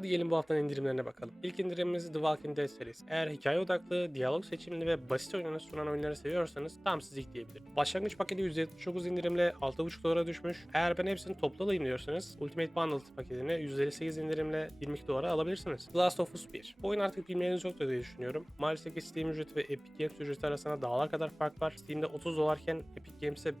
Hadi gelin bu haftanın indirimlerine bakalım. İlk indirimimiz The Walking Dead serisi. Eğer hikaye odaklı, diyalog seçimli ve basit oynanış sunan oyunları seviyorsanız tam sizlik diyebilirim. Başlangıç paketi 179 indirimle 6,5 dolara düşmüş. Eğer ben hepsini toplu alayım diyorsanız Ultimate Bundle paketini 158 indirimle 22 dolara alabilirsiniz. The Last of Us 1. Bu oyun artık bilmeyeniniz yoktur diye düşünüyorum. Maalesef ki Steam ücreti ve Epic Games ücreti arasında dağlar kadar fark var. Steam'de 30 dolarken Epic Games'e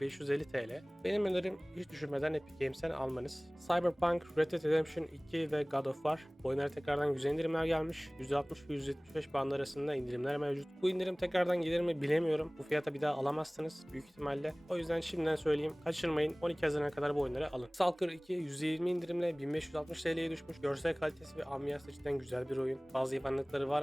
550 TL. Benim önerim hiç düşünmeden Epic Games'ten almanız. Cyberpunk, Red Dead Redemption 2 ve God of War. Bu oyunlara tekrardan güzel indirimler gelmiş. %60 ve %75 bandı arasında indirimler mevcut. Bu indirim tekrardan gelir mi bilemiyorum. Bu fiyata bir daha alamazsınız büyük ihtimalle. O yüzden şimdiden söyleyeyim. Kaçırmayın. 12 Haziran'a kadar bu oyunları alın. Stalker 2 %20 indirimle 1560 TL'ye düşmüş. Görsel kalitesi ve ambiyası cidden güzel bir oyun. Bazı yabanlıkları var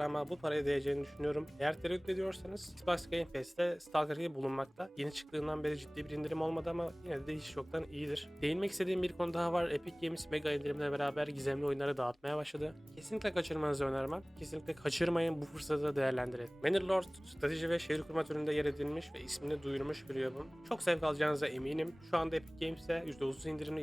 ama bu paraya değeceğini düşünüyorum. Eğer tereddüt ediyorsanız Xbox Game Pass'te Stalker 2 bulunmakta. Yeni çıktığından beri ciddi bir indirim olmadı ama yine de hiç yoktan iyidir. Değinmek istediğim bir konu daha var. Epic Games mega indirimle beraber gizemli oyunları dağıtmaya başladı. Kesinlikle kaçırmanızı önermem. Kesinlikle kaçırmayın bu fırsatı da değerlendirin. Bannerlord strateji ve şehir kurma türünde yer edilmiş ve ismini duyurmuş bir yapım. Çok zevk alacağınıza eminim. Şu anda Epic Games'te %30 indirimli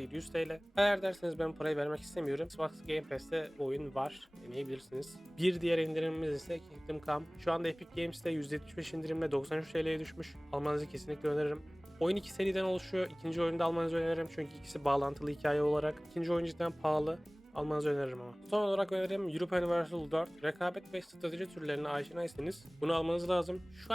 700 TL. Eğer derseniz ben parayı vermek istemiyorum. Xbox Game Pass'te bu oyun var. Deneyebilirsiniz. Bir diğer indirimimiz ise Kingdom Come. Şu anda Epic Games'te %75 indirimle 93 TL'ye düşmüş. Almanızı kesinlikle öneririm. Oyun iki seriden oluşuyor. İkinci oyunu da almanızı öneririm çünkü ikisi bağlantılı hikaye olarak. İkinci oyun cidden pahalı. Almanızı öneririm ama. Son olarak önerim Europe Universal 4. Rekabet ve strateji türlerine aşinaysanız bunu almanız lazım. Şu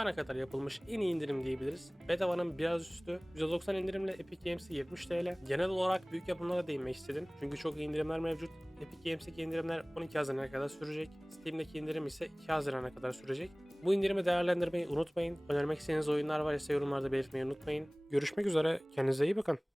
ana kadar yapılmış en iyi indirim diyebiliriz. Bedava'nın biraz üstü. %90 indirimle Epic Games'i 70 TL. Genel olarak büyük yapımlara değinmek istedim. Çünkü çok iyi indirimler mevcut. Epic Games'teki indirimler 12 Haziran'a kadar sürecek. Steam'deki indirim ise 2 Haziran'a kadar sürecek. Bu indirimi değerlendirmeyi unutmayın. Önermek istediğiniz oyunlar var ise yorumlarda belirtmeyi unutmayın. Görüşmek üzere. Kendinize iyi bakın.